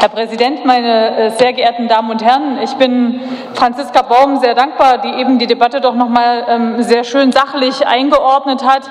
Herr Präsident, meine äh, sehr geehrten Damen und Herren! Ich bin Franziska Baum sehr dankbar, die eben die Debatte doch noch mal ähm, sehr schön sachlich eingeordnet hat.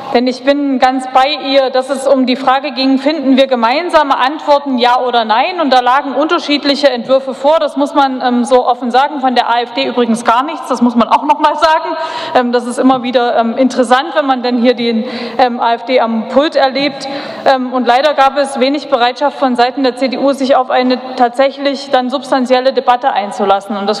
Denn ich bin ganz bei ihr, dass es um die Frage ging, finden wir gemeinsame Antworten, ja oder nein? Und da lagen unterschiedliche Entwürfe vor. Das muss man ähm, so offen sagen. Von der AfD übrigens gar nichts. Das muss man auch noch mal sagen. Ähm, das ist immer wieder ähm, interessant, wenn man denn hier den ähm, AfD am Pult erlebt. Ähm, und leider gab es wenig Bereitschaft von Seiten der CDU, sich auf eine tatsächlich dann substanzielle Debatte einzulassen. Und das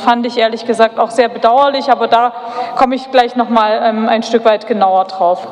fand ich ehrlich gesagt auch sehr bedauerlich. Aber da komme ich gleich noch mal ähm, ein Stück weit genauer drauf.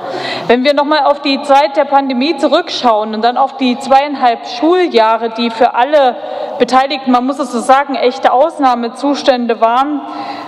Wenn wir noch mal auf die Zeit der Pandemie zurückschauen und dann auf die zweieinhalb Schuljahre, die für alle Beteiligten, man muss es so sagen, echte Ausnahmezustände waren,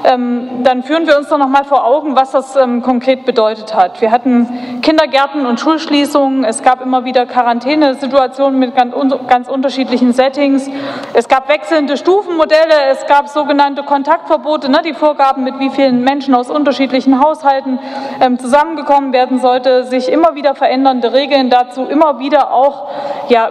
dann führen wir uns doch noch mal vor Augen, was das ähm, konkret bedeutet hat. Wir hatten Kindergärten und Schulschließungen, es gab immer wieder Quarantänesituationen mit ganz, ganz unterschiedlichen Settings, es gab wechselnde Stufenmodelle, es gab sogenannte Kontaktverbote, ne, die Vorgaben, mit wie vielen Menschen aus unterschiedlichen Haushalten ähm, zusammengekommen werden sollte, sich immer wieder verändernde Regeln dazu, immer wieder auch ja,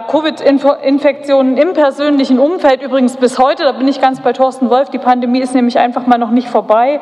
Covid-Infektionen im persönlichen Umfeld, übrigens bis heute, da bin ich ganz bei Thorsten Wolf, die Pandemie ist nämlich einfach mal noch nicht vorbei.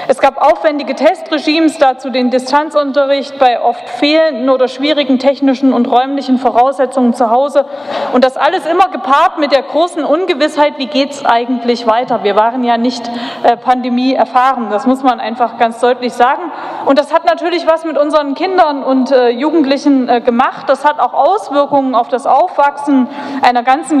Es gab aufwendige Testregimes, dazu den Distanzunterricht bei oft fehlenden oder schwierigen technischen und räumlichen Voraussetzungen zu Hause und das alles immer gepaart mit der großen Ungewissheit, wie geht es eigentlich weiter. Wir waren ja nicht äh, Pandemie erfahren, das muss man einfach ganz deutlich sagen. Und das hat natürlich was mit unseren Kindern und äh, Jugendlichen äh, gemacht. Das hat auch Auswirkungen auf das Aufwachsen einer ganzen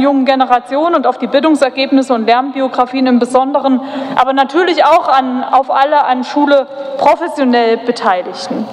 jungen Generation und auf die Bildungsergebnisse und Lernbiografien im Besonderen, aber natürlich auch an, auf alle an Schule professionell Beteiligten.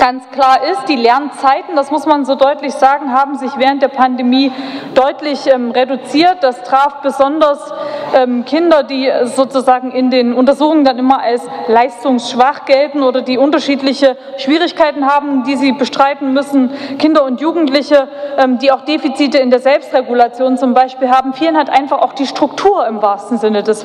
Ganz klar ist, die Lernzeiten, das muss man so deutlich sagen, haben sich während der Pandemie deutlich ähm, reduziert. Das traf besonders ähm, Kinder, die sozusagen in den Untersuchungen dann immer als leistungsschwach gelten oder die unterschiedliche Schwierigkeiten haben, die sie bestreiten müssen. Kinder und Jugendliche, ähm, die auch Defizite in der Selbstregulation zum Beispiel haben. Vielen hat einfach auch die Struktur im wahrsten Sinne des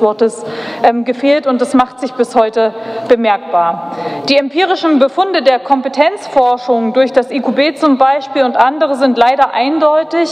Wortes ähm, gefehlt und das macht sich bis heute bemerkbar. Die empirischen Befunde der Kompetenz Kompetenzforschung durch das IQB zum Beispiel und andere sind leider eindeutig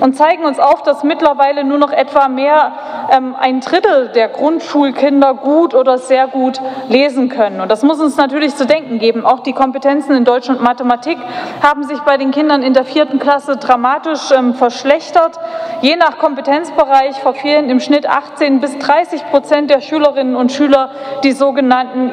und zeigen uns auf, dass mittlerweile nur noch etwa mehr ähm, ein Drittel der Grundschulkinder gut oder sehr gut lesen können. Und das muss uns natürlich zu denken geben. Auch die Kompetenzen in Deutsch und Mathematik haben sich bei den Kindern in der vierten Klasse dramatisch ähm, verschlechtert. Je nach Kompetenzbereich verfehlen im Schnitt 18 bis 30 Prozent der Schülerinnen und Schüler die sogenannten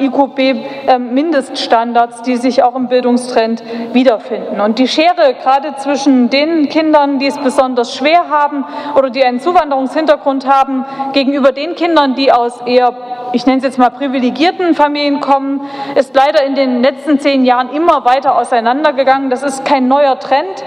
IQB-Mindeststandards, ähm, die sich auch im Bildungstrend wiederfinden. Und die Schere gerade zwischen den Kindern, die es besonders schwer haben oder die einen Zuwanderungshintergrund haben, gegenüber den Kindern, die aus eher ich nenne es jetzt mal privilegierten Familien kommen, ist leider in den letzten zehn Jahren immer weiter auseinandergegangen. Das ist kein neuer Trend,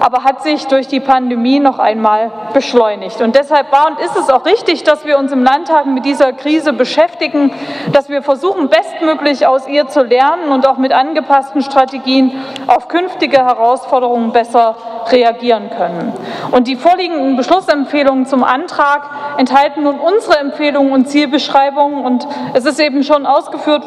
aber hat sich durch die Pandemie noch einmal beschleunigt. Und deshalb war und ist es auch richtig, dass wir uns im Landtag mit dieser Krise beschäftigen, dass wir versuchen, bestmöglich aus ihr zu lernen und auch mit angepassten Strategien auf künftige Herausforderungen besser reagieren können. Und die vorliegenden Beschlussempfehlungen zum Antrag enthalten nun unsere Empfehlungen und Zielbeschreibungen und es ist eben schon ausgeführt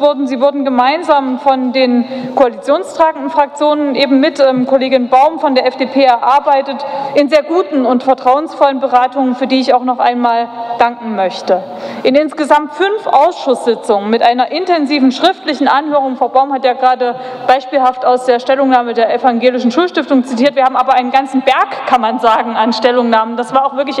worden, sie wurden gemeinsam von den koalitionstragenden Fraktionen eben mit ähm, Kollegin Baum von der FDP erarbeitet, in sehr guten und vertrauensvollen Beratungen, für die ich auch noch einmal danken möchte. In insgesamt fünf Ausschusssitzungen mit einer intensiven schriftlichen Anhörung, Frau Baum hat ja gerade beispielhaft aus der Stellungnahme der Evangelischen Schulstiftung zitiert, wir haben aber einen ganzen Berg, kann man sagen, an Stellungnahmen. Das war auch wirklich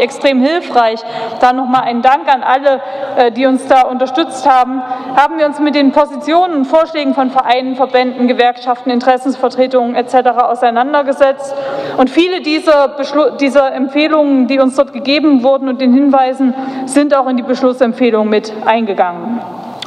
extrem hilfreich. Da nochmal ein Dank an alle, äh, die uns da unterstützt haben, haben wir uns mit den Positionen und Vorschlägen von Vereinen, Verbänden, Gewerkschaften, Interessensvertretungen etc. auseinandergesetzt. Und viele dieser, dieser Empfehlungen, die uns dort gegeben wurden und den Hinweisen, sind auch in die Beschlussempfehlung mit eingegangen.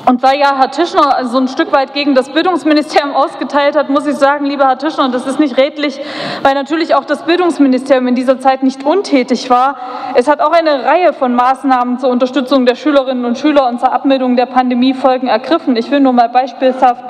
Und weil ja Herr Tischner so ein Stück weit gegen das Bildungsministerium ausgeteilt hat, muss ich sagen, lieber Herr Tischner, das ist nicht redlich, weil natürlich auch das Bildungsministerium in dieser Zeit nicht untätig war. Es hat auch eine Reihe von Maßnahmen zur Unterstützung der Schülerinnen und Schüler und zur Abmildung der Pandemiefolgen ergriffen. Ich will nur mal beispielhaft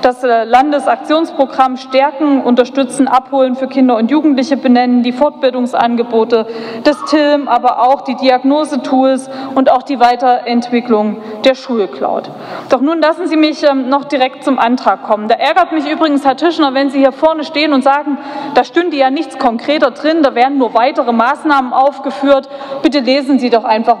das äh, Landesaktionsprogramm Stärken, Unterstützen, Abholen für Kinder und Jugendliche benennen, die Fortbildungsangebote des TILM, aber auch die Diagnosetools und auch die Weiterentwicklung der Schulcloud. Doch nun lassen Sie mich ähm, noch direkt zum Antrag kommen. Da ärgert mich übrigens, Herr Tischner, wenn Sie hier vorne stehen und sagen, da stünde ja nichts konkreter drin, da werden nur weitere Maßnahmen aufgeführt. Bitte lesen Sie doch einfach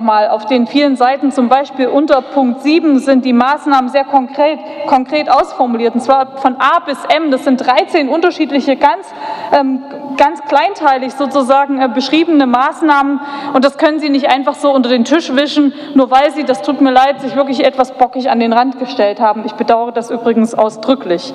mal. Auf den vielen Seiten, zum Beispiel unter Punkt 7, sind die Maßnahmen sehr konkret, konkret ausformuliert, und zwar von A bis M. Das sind 13 unterschiedliche, ganz, ähm, ganz kleinteilig sozusagen äh, beschriebene Maßnahmen. Und das können Sie nicht einfach so unter den Tisch wischen, nur weil Sie, das tut mir leid, sich wirklich etwas bockig an den Rand gestellt haben. Ich bedauere das übrigens ausdrücklich.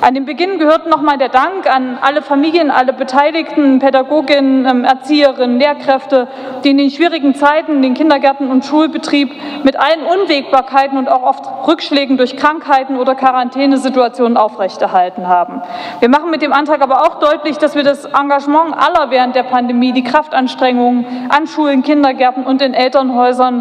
An den Beginn gehört nochmal der Dank an alle Familien, alle Beteiligten, Pädagoginnen, ähm, Erzieherinnen, Lehrkräfte, die in den schwierigen Zeiten den Kindergärten und Schulbetrieb mit allen Unwägbarkeiten und auch oft Rückschlägen durch Krankheiten oder Quarantänesituationen aufrechterhalten haben. Wir machen mit dem Antrag aber auch deutlich, dass wir das Engagement aller während der Pandemie, die Kraftanstrengungen an Schulen, Kindergärten und in Elternhäusern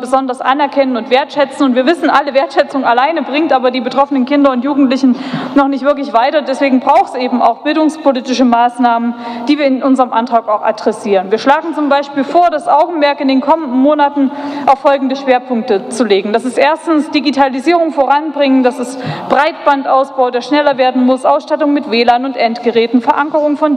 besonders anerkennen und wertschätzen. Und wir wissen alle, Wertschätzung alleine bringt aber die betroffenen Kinder und Jugendlichen noch nicht wirklich weiter. Deswegen braucht es eben auch bildungspolitische Maßnahmen, die wir in unserem Antrag auch adressieren. Wir schlagen zum Beispiel vor, das Augenmerk in den kommenden Monaten auf folgende Schwerpunkte zu legen. Das ist erstens Digitalisierung voranbringen, das ist Breitbandausbau, der schneller werden muss, Ausstattung mit WLAN und Endgeräten, Verankerung von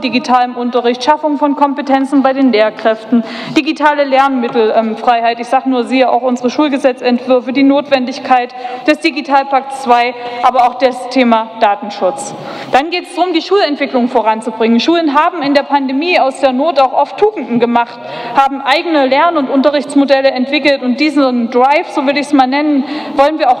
digitalem Unterricht, Schaffung von Kompetenzen bei den Lehrkräften, digitale Lernmittelfreiheit. Ich sage nur, siehe auch unsere Schulgesetzentwürfe, die Notwendigkeit des Digitalpakts 2, aber auch das Thema Datenschutz. Dann geht es darum, die Schulentwicklung voranzubringen. Schulen haben in der Pandemie aus der Not auch oft Tugenden gemacht, haben eigene Lern- und Unterrichtsmodelle entwickelt und diesen Drive, so will ich es mal nennen, wollen wir auch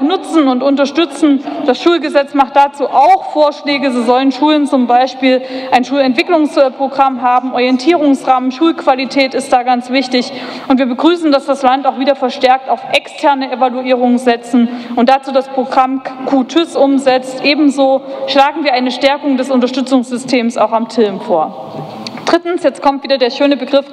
nutzen und unterstützen. Das Schulgesetz macht dazu auch Vorschläge. So sollen Schulen zum Beispiel ein Schulentwicklungsprogramm haben, Orientierungsrahmen, Schulqualität ist da ganz wichtig. Und wir begrüßen, dass das Land auch wieder verstärkt auf externe Evaluierungen setzen und dazu das Programm QTÜS umsetzt. Ebenso schlagen wir eine Stärkung des Unterstützungssystems auch am TILM vor. Drittens, jetzt kommt wieder der schöne Begriff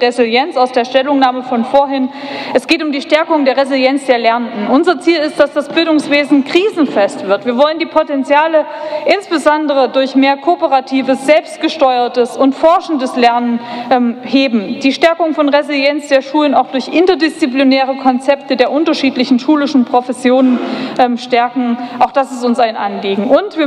Resilienz aus der Stellungnahme von vorhin. Es geht um die Stärkung der Resilienz der Lernenden. Unser Ziel ist, dass das Bildungswesen krisenfest wird. Wir wollen die Potenziale insbesondere durch mehr kooperatives, selbstgesteuertes und forschendes Lernen ähm, heben. Die Stärkung von Resilienz der Schulen auch durch interdisziplinäre Konzepte der unterschiedlichen schulischen Professionen ähm, stärken. Auch das ist uns ein Anliegen. Und wir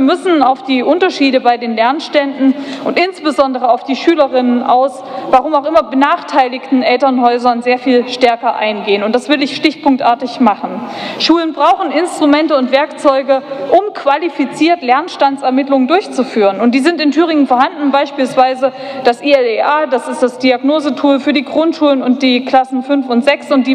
müssen auf die Unterschiede bei den Lernständen und insbesondere auf die Schülerinnen aus, warum auch immer, benachteiligten Elternhäusern sehr viel stärker eingehen. Und das will ich stichpunktartig machen. Schulen brauchen Instrumente und Werkzeuge, um qualifiziert Lernstandsermittlungen durchzuführen. Und die sind in Thüringen vorhanden, beispielsweise das ILEA, das ist das Diagnosetool für die Grundschulen und die Klassen 5 und 6. Und die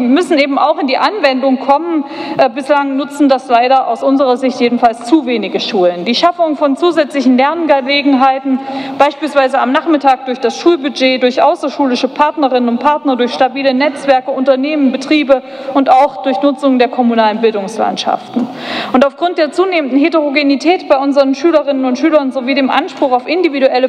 müssen eben auch in die Anwendung kommen. Äh, bislang nutzen das leider aus unserer Sicht jedenfalls zu wenige Schulen. Die Schaffung von zusätzlichen Lerngelegenheiten, beispielsweise am Nachmittag durch das Schul Schulbudget, durch außerschulische Partnerinnen und Partner, durch stabile Netzwerke, Unternehmen, Betriebe und auch durch Nutzung der kommunalen Bildungslandschaften. Und aufgrund der zunehmenden Heterogenität bei unseren Schülerinnen und Schülern sowie dem Anspruch auf individuelle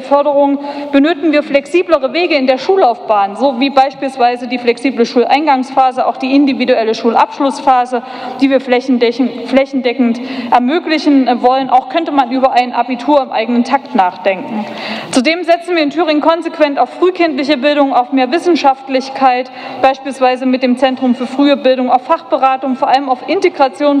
Förderung benötigen wir flexiblere Wege in der Schullaufbahn, so wie beispielsweise die flexible Schuleingangsphase, auch die individuelle Schulabschlussphase, die wir flächendeckend ermöglichen wollen. Auch könnte man über ein Abitur im eigenen Takt nachdenken. Zudem setzen wir in Thüringen konsequent auf frühkindliche Bildung, auf mehr Wissenschaftlichkeit, beispielsweise mit dem Zentrum für frühe Bildung, auf Fachberatung, vor allem auf Integration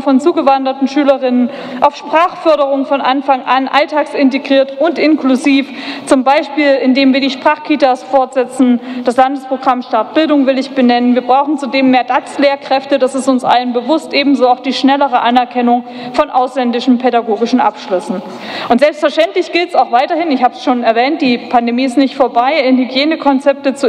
von zugewanderten Schülerinnen, auf Sprachförderung von Anfang an, alltagsintegriert und inklusiv, zum Beispiel indem wir die Sprachkitas fortsetzen. Das Landesprogramm Startbildung will ich benennen. Wir brauchen zudem mehr DATS-Lehrkräfte, das ist uns allen bewusst, ebenso auch die schnellere Anerkennung von ausländischen pädagogischen Abschlüssen. Und selbstverständlich gilt es auch weiterhin, ich habe es schon erwähnt, die Pandemie ist nicht vorbei, in Hygienekonzepte zu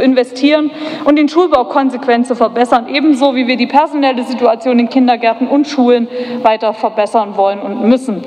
investieren und den Schulbau konsequent zu verbessern, ebenso wie wir die personelle Situation in Kindergärten und Schulen weiter verbessern wollen und müssen.